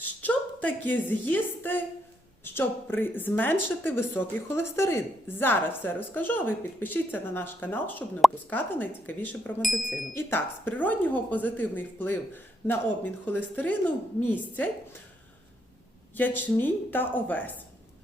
Щоб таки з'їсти, щоб при... зменшити високий холестерин? Зараз все розкажу, а ви підпишіться на наш канал, щоб не опускати найцікавіше про медицину. І так, з природнього позитивний вплив на обмін холестерину містять ячмінь та овес.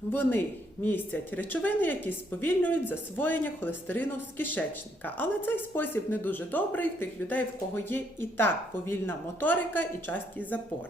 Вони містять речовини, які сповільнюють засвоєння холестерину з кишечника. Але цей спосіб не дуже добрий в тих людей, в кого є і так повільна моторика і частий запор.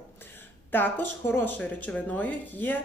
Також хорошою речовиною є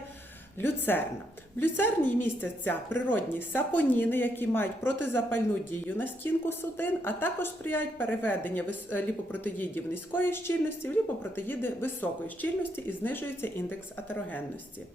люцерна. В люцерні містяться природні сапоніни, які мають протизапальну дію на стінку судин, а також сприяють переведенню вис- е, ліпопротеїдів низької щільності в ліпопротеїди високої щільності і знижується індекс атерогенності.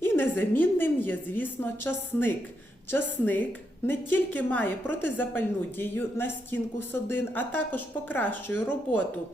І незамінним є, звісно, часник. Часник не тільки має протизапальну дію на стінку судин, а також покращує роботу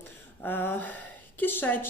е, кишечника,